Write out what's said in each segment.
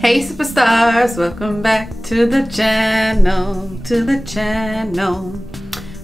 Hey superstarrs, welcome back to the channel, to the channel.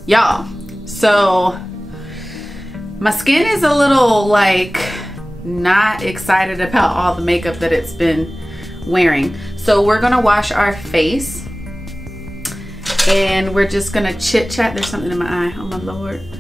Y'all, so my skin is a little like not excited about all the makeup that it's been wearing. So we're gonna wash our face and we're just gonna chit chat. There's something in my eye, oh my lord.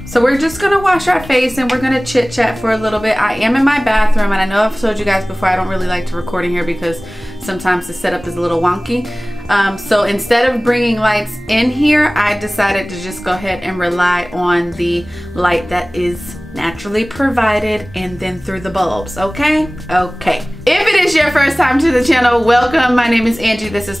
So we're just gonna wash our face and we're gonna chit chat for a little bit. I am in my bathroom and I know I've told you guys before I don't really like to record in here because sometimes the setup is a little wonky. Um, so instead of bringing lights in here, I decided to just go ahead and rely on the light that is naturally provided and then through the bulbs, okay? Okay. If it is your first time to the channel, welcome. My name is Angie, this is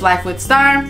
Life with Starr.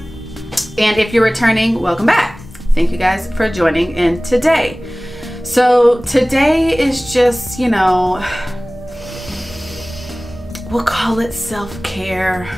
And if you're returning, welcome back. Thank you guys for joining in today. So today is just, you know, we'll call it self-care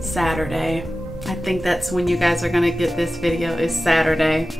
Saturday. I think that's when you guys are gonna get this video is Saturday.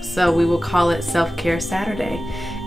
So we will call it self-care Saturday.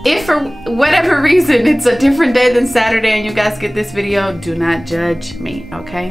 If for whatever reason it's a different day than Saturday and you guys get this video, do not judge me, okay?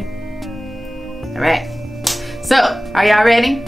All right. So, are y'all ready?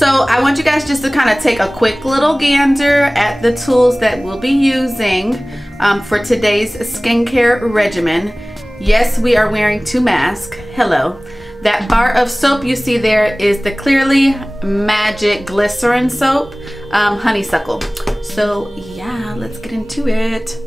So I want you guys just to kind of take a quick little gander at the tools that we'll be using um, for today's skincare regimen. Yes, we are wearing two masks. Hello. That bar of soap you see there is the Clearly Magic Glycerin Soap, um, Honeysuckle. So yeah, let's get into it.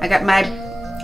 I got my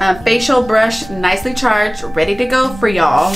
uh, facial brush nicely charged, ready to go for y'all.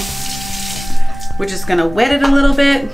We're just gonna wet it a little bit.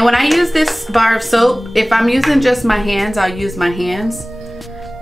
And when I use this bar of soap, if I'm using just my hands, I'll use my hands.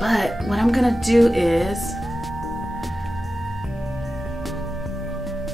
But what I'm gonna do is,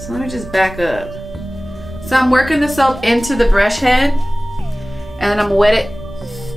so let me just back up. So I'm working the soap into the brush head and then I'm gonna wet it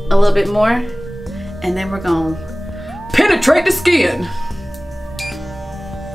a little bit more and then we're gonna penetrate the skin.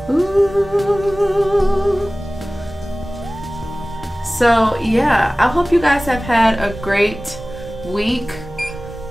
Ooh. So yeah, I hope you guys have had a great week.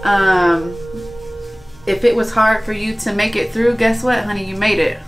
Um, if it was hard for you to make it through, guess what, honey? You made it.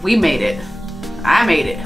We made it. I made it.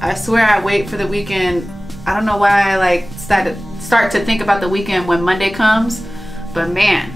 I swear I wait for the weekend. I don't know why I like started start to think about the weekend when Monday comes, but man,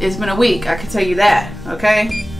it's been a week. I can tell you that. Okay.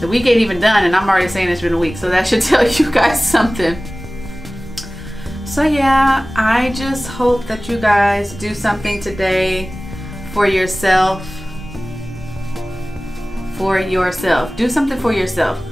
The week ain't even done, and I'm already saying it's been a week, so that should tell you guys something. So yeah, I just hope that you guys do something today for yourself. For yourself. Do something for yourself.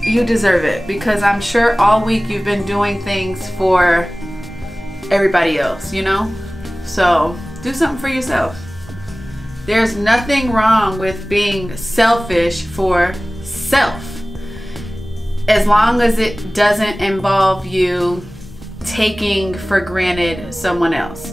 You deserve it because I'm sure all week you've been doing things for everybody else, you know? So do something for yourself. There's nothing wrong with being selfish for self as long as it doesn't involve you taking for granted someone else.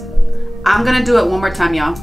I'm gonna do it one more time, y'all.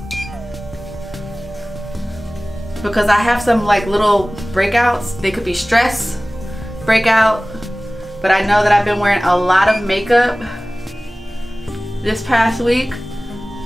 Because I have some like little breakouts. They could be stress breakout, but I know that I've been wearing a lot of makeup this past week.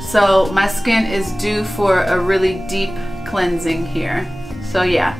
So my skin is due for a really deep cleansing here. So yeah,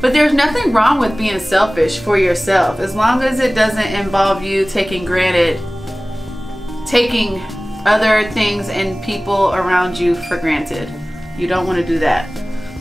but there's nothing wrong with being selfish for yourself as long as it doesn't involve you taking granted, taking other things and people around you for granted. You don't want to do that.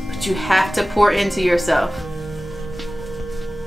But you have to pour into yourself.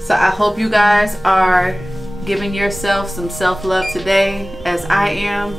So I hope you guys are giving yourself some self-love today as I am.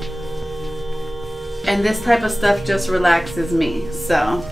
And this type of stuff just relaxes me. So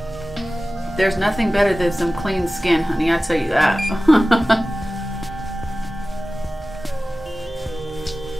there's nothing better than some clean skin, honey. I tell you that.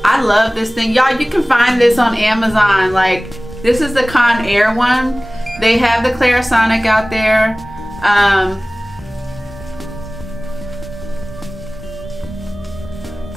I love this thing. Y'all, you can find this on Amazon. Like, this is the Conair one. They have the Clarisonic out there. Um,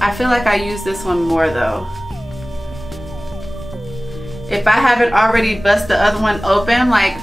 I feel like I use this one more though. If I haven't already bust the other one open, like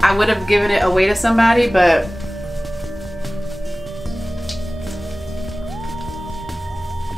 I would have given it away to somebody, but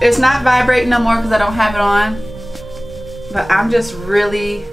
it's not vibrating no more because I don't have it on. But I'm just really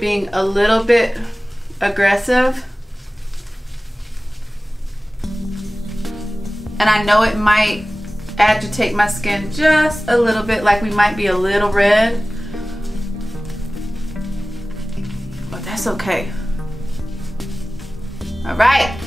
being a little bit aggressive And I know it might agitate my skin just a little bit, like we might be a little red. But that's okay. All right.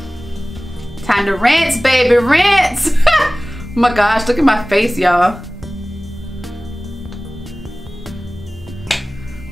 Time to rinse, baby, rinse. oh my gosh, look at my face, y'all.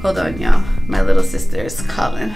Hold on, y'all. My little sister is calling.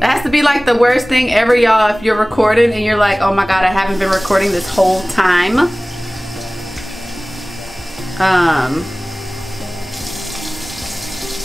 That has to be like the worst thing ever, y'all, if you're recording and you're like, oh my God, I haven't been recording this whole time. Um,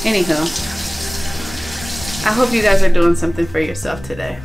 anywho, I hope you guys are doing something for yourself today.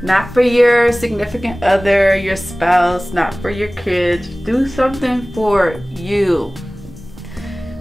Not for your significant other, your spouse, not for your kids. Do something for you.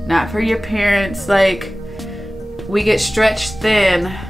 Not for your parents. Like, we get stretched thin.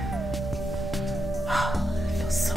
Oh, it feels so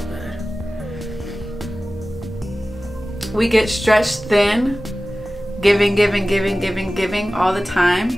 good. We get stretched thin, giving, giving, giving, giving, giving all the time.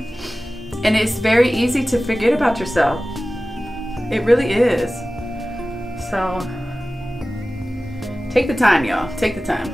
And it's very easy to forget about yourself. It really is. So, Take the time, y'all. Take the time.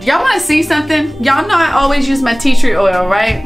Y'all want to see something? Y'all know I always use my tea tree oil, right?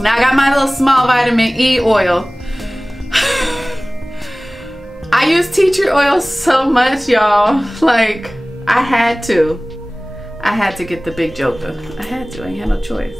Now I got my little small vitamin E oil. I use tea tree oil so much, y'all. Like, I had to. I had to get the big joker. I had to. I had no choice.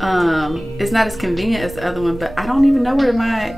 Um, it's not as convenient as the other one, but I don't even know where my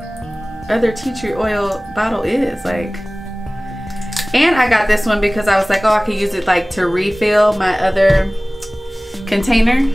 other tea tree oil bottle is. Like, and I got this one because I was like, oh, I could use it like to refill my other container.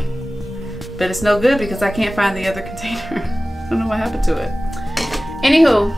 But it's no good because I can't find the other container. I don't know what happened to it. Anywho,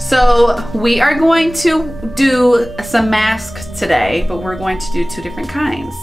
so we are going to do some masks today, but we're going to do two different kinds.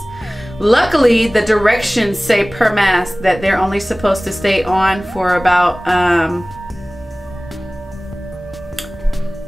Luckily, the directions say per mask that they're only supposed to stay on for about um,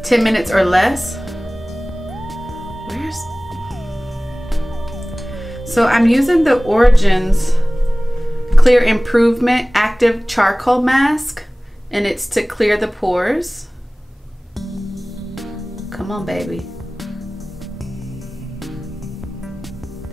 10 minutes or less. Where's... So I'm using the Origins Clear Improvement Active Charcoal Mask and it's to clear the pores. Come on, baby.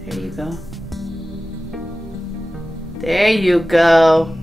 There you go. There you go.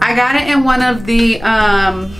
I got it in one of the um,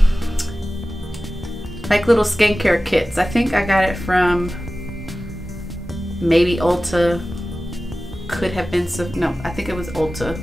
like little skincare kits. I think I got it from maybe Ulta. Could have been some, no, I think it was Ulta.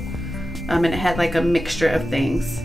Um, and it had like a mixture of things.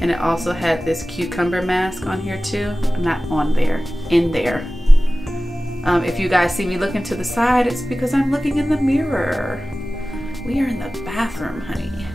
And it also had this cucumber mask on here too. Not on there, in there. Um, if you guys see me looking to the side, it's because I'm looking in the mirror. We are in the bathroom, honey.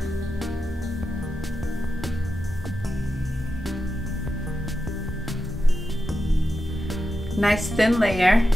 Nice thin layer.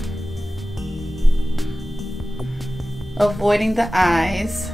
Avoiding the eyes.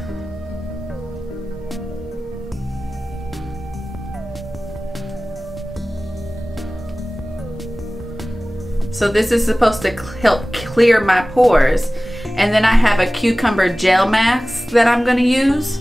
So this is supposed to help clear my pores. And then I have a cucumber gel mask that I'm gonna use.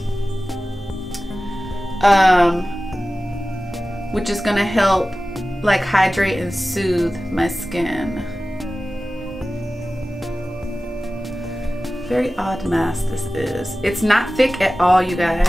Um, which is gonna help like hydrate and soothe my skin. Very odd mask this is. It's not thick at all, you guys.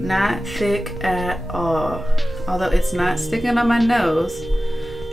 Not thick at all. Although it's not sticking on my nose.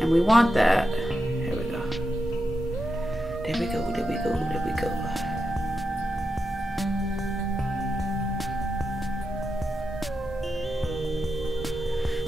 And we want that.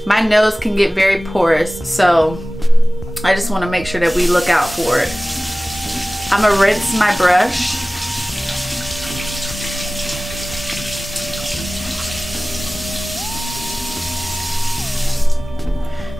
My nose can get very porous, so I just want to make sure that we look out for it. I'm to rinse my brush.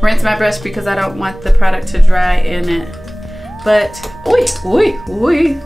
Rinse my brush because I don't want the product to dry in it. But, oi, oi, oi.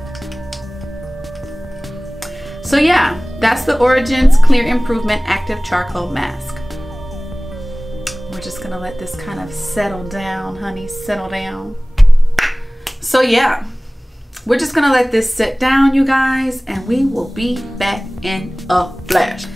So yeah, that's the Origins Clear Improvement Active Charcoal Mask. We're just gonna let this kind of settle down, honey, settle down. So yeah, we're just gonna let this sit down, you guys, and we will be back in a flash.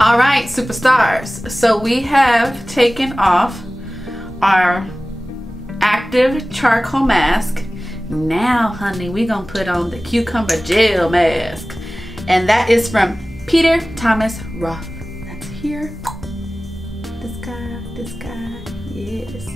All right, superstars. So we have taken off our active charcoal mask. Now, honey, we gonna put on the cucumber gel mask. And that is from Peter Thomas Roth. That's here. This guy, this guy, yes.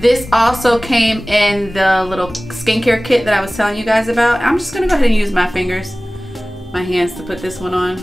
This also came in the little skincare kit that I was telling you guys about. I'm just gonna go ahead and use my fingers, my hands to put this one on.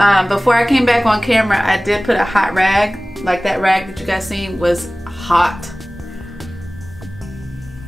Um, before I came back on camera, I did put a hot rag, like that rag that you guys seen was hot.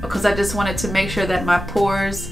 Because I just wanted to make sure that my pores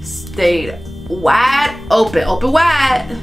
stayed wide open, open wide,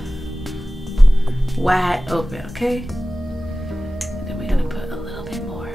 wide open, okay? And then we're gonna put a little bit more.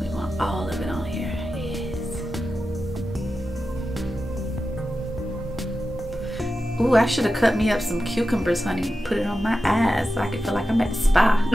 We want all of it on here, yes. Ooh, I should have cut me up some cucumbers, honey, put it on my eyes so I could feel like I'm at the spa.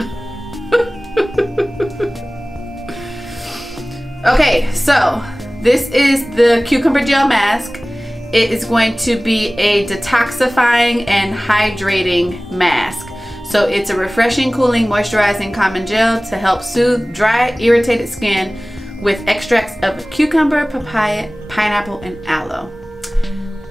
okay, so this is the cucumber gel mask. It is going to be a detoxifying and hydrating mask. So it's a refreshing, cooling, moisturizing common gel to help soothe dry, irritated skin with extracts of cucumber, papaya, pineapple, and aloe.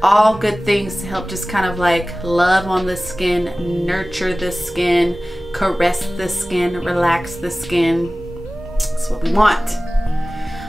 All good things to help just kind of like love on the skin, nurture the skin, caress the skin, relax the skin. That's what we want.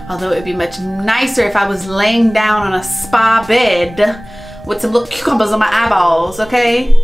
Although it'd be much nicer if I was laying down on a spa bed with some little cucumbers on my eyeballs, okay?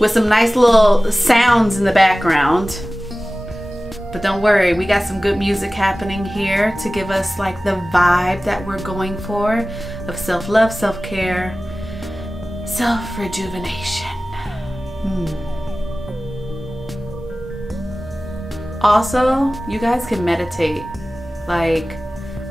With some nice little sounds in the background. But don't worry, we got some good music happening here to give us like the vibe that we're going for of self-love, self-care, self-rejuvenation. Hmm. Also, you guys can meditate. Like,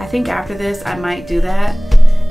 I think after this I might do that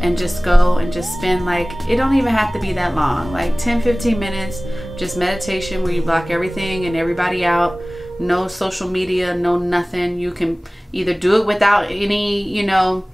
and just go and just spend like it don't even have to be that long like 10 15 minutes just meditation where you block everything and everybody out. No social media no nothing. You can either do it without any you know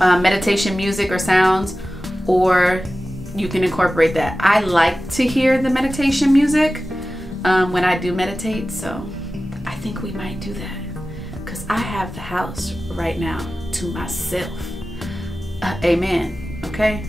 uh, meditation music or sounds or you can incorporate that. I like to hear the meditation music um, when I do meditate so I think we might do that because I have the house right now to myself. Uh, amen. Okay?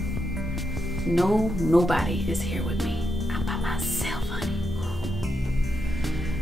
No, nobody is here with me. I'm by myself, honey.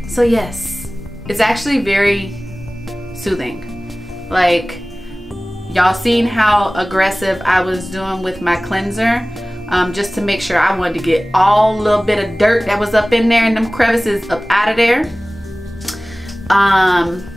So, yes, it's actually very soothing. Like, y'all seen how aggressive I was doing with my cleanser? Um, just to make sure I wanted to get all little bit of dirt that was up in there and them crevices up out of there. Um,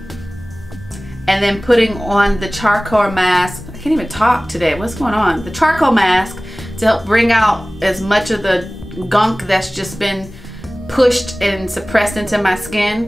and then putting on the charcoal mask. I can't even talk today. What's going on? The charcoal mask to help bring out as much of the gunk that's just been pushed and suppressed into my skin.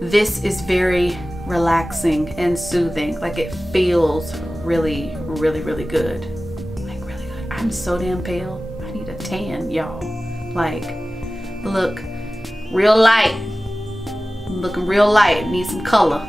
This is very relaxing and soothing. Like it feels really, really, really good. Like really good. I'm so damn pale. I need a tan, y'all. Like, look, real light. I'm looking real light. Need some color.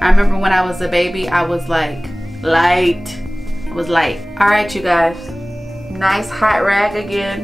I remember when I was a baby, I was like light. I was light. All right, you guys. Nice hot rag again.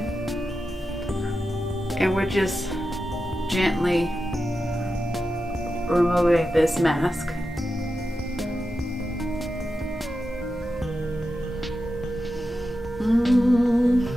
And we're just gently removing this mask. Mm.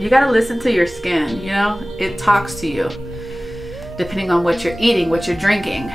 You gotta listen to your skin, you know? It talks to you depending on what you're eating, what you're drinking.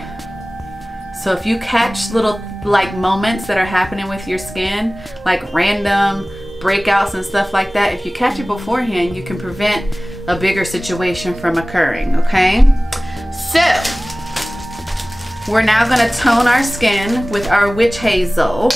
So if you catch little like moments that are happening with your skin, like random breakouts and stuff like that, if you catch it beforehand, you can prevent a bigger situation from occurring, okay? So, we're now gonna tone our skin with our witch hazel.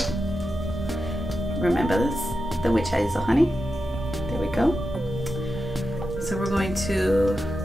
Remember this? The witch hazel, honey. There we go. So we're going to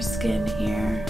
skin here.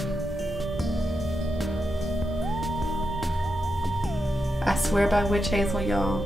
I swear by witch hazel, y'all.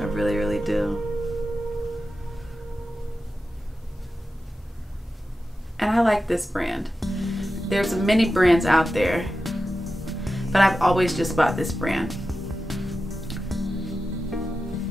I really, really do. and I like this brand. There's many brands out there, but I've always just bought this brand.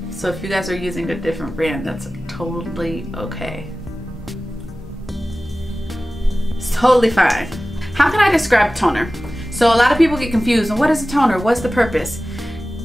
So if you guys are using a different brand, that's totally okay. Totally fine. How can I describe toner? So a lot of people get confused. And what is a toner? What's the purpose?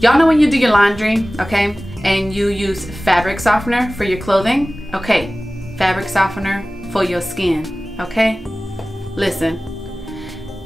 Y'all know when you do your laundry, okay, and you use fabric softener for your clothing? Okay, fabric softener for your skin, okay? Listen,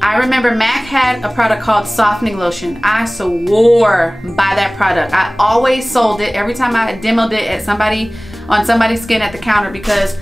I remember MAC had a product called softening lotion. I swore by that product. I always sold it every time I demoed it at somebody on somebody's skin at the counter because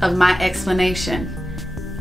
of my explanation.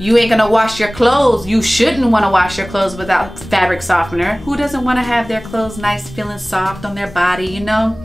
You ain't gonna wash your clothes. You shouldn't wanna wash your clothes without fabric softener. Who doesn't wanna have their clothes nice, feeling soft on their body, you know?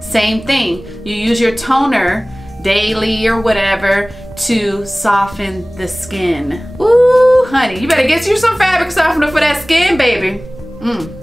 Same thing. You use your toner daily or whatever to soften the skin. Ooh, honey, you better get you some fabric softener for that skin, baby. Mm.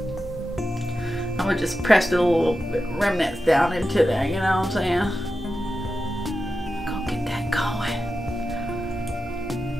I'm gonna just press the little remnants down into there, you know what I'm saying?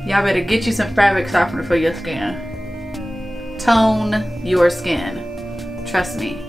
Y'all better get you some fabric softener for your skin. Tone your skin. Trust me,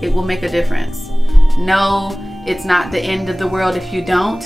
it will make a difference. No, it's not the end of the world if you don't,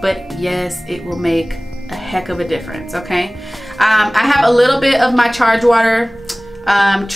but yes, it will make a heck of a difference, okay? Um, I have a little bit of my charge water. Um,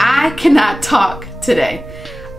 I cannot talk today.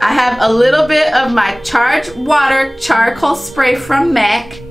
I have a little bit of my charge water charcoal spray from MAC.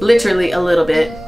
Literally a little bit.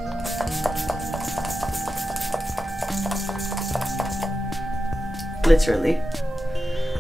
Literally.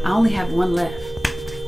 I only have one left.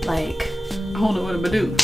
Like, I don't know what I'm gonna do.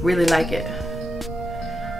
Really like it.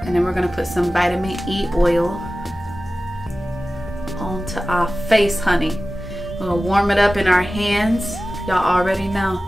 And then we're gonna put some vitamin E oil onto our face, honey. We're gonna warm it up in our hands. Y'all already know.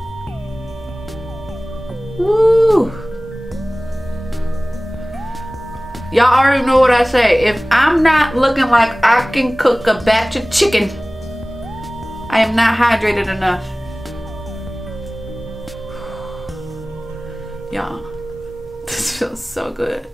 Woo! Y'all already know what I say. If I'm not looking like I can cook a batch of chicken, I am not hydrated enough. Y'all, this feels so good.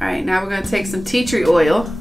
All right, now we're gonna take some tea tree oil.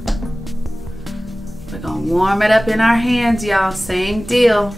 We're gonna warm it up in our hands, y'all. Same deal.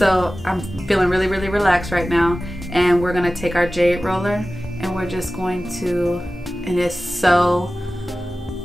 So I'm feeling really, really relaxed right now. And we're gonna take our jade roller and we're just going to, and it's so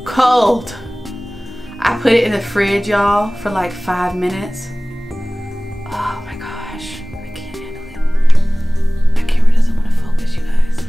cold. I put it in the fridge, y'all, for like five minutes. Oh my gosh, I can't handle it. My camera doesn't want to focus, you guys.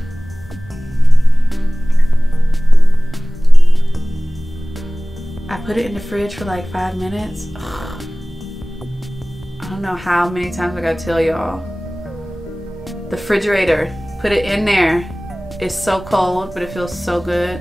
I put it in the fridge for like five minutes. Ugh. Don't know how many times I gotta tell y'all. The refrigerator, put it in there. It's so cold, but it feels so good.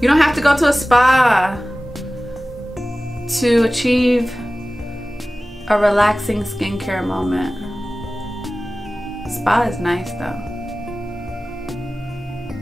You don't have to go to a spa to achieve a relaxing skincare moment. Spa is nice though.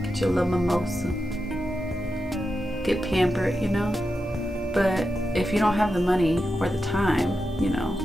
Get your little mimosa. Get pampered, you know? But if you don't have the money or the time, you know,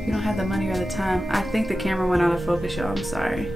if you don't have the money or the time, I think the camera went out of focus, y'all. I'm sorry.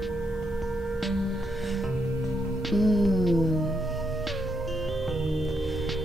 Mm.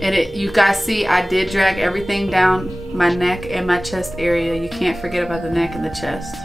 And it, you guys see, I did drag everything down my neck and my chest area. You can't forget about the neck and the chest.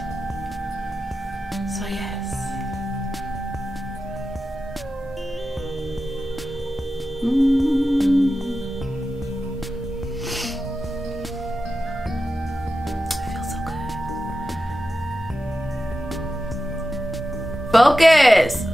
Focus!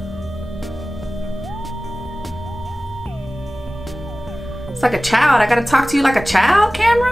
It's like a child. I gotta talk to you like a child, camera?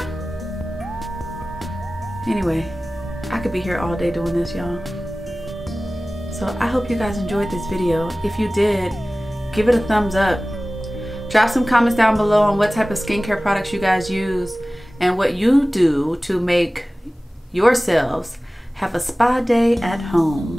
Anyway, I could be here all day doing this, y'all. So I hope you guys enjoyed this video. If you did, give it a thumbs up. Drop some comments down below on what type of skincare products you guys use and what you do to make yourselves. Have a spa day at home.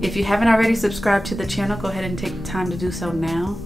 If you haven't already subscribed to the channel, go ahead and take the time to do so now.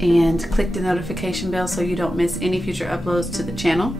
And click the notification bell so you don't miss any future uploads to the channel.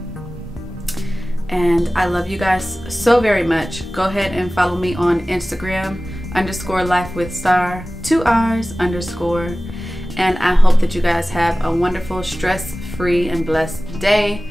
And I love you guys so very much. Go ahead and follow me on Instagram underscore life with Starr, two R's underscore. And I hope that you guys have a wonderful, stress free, and blessed day.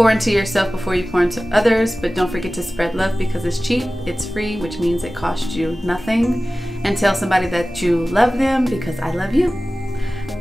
Pour into yourself before you pour into others, but don't forget to spread love because it's cheap, it's free, which means it costs you nothing. And tell somebody that you love them because I love you.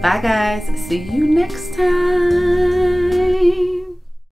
Bye, guys. See you next time.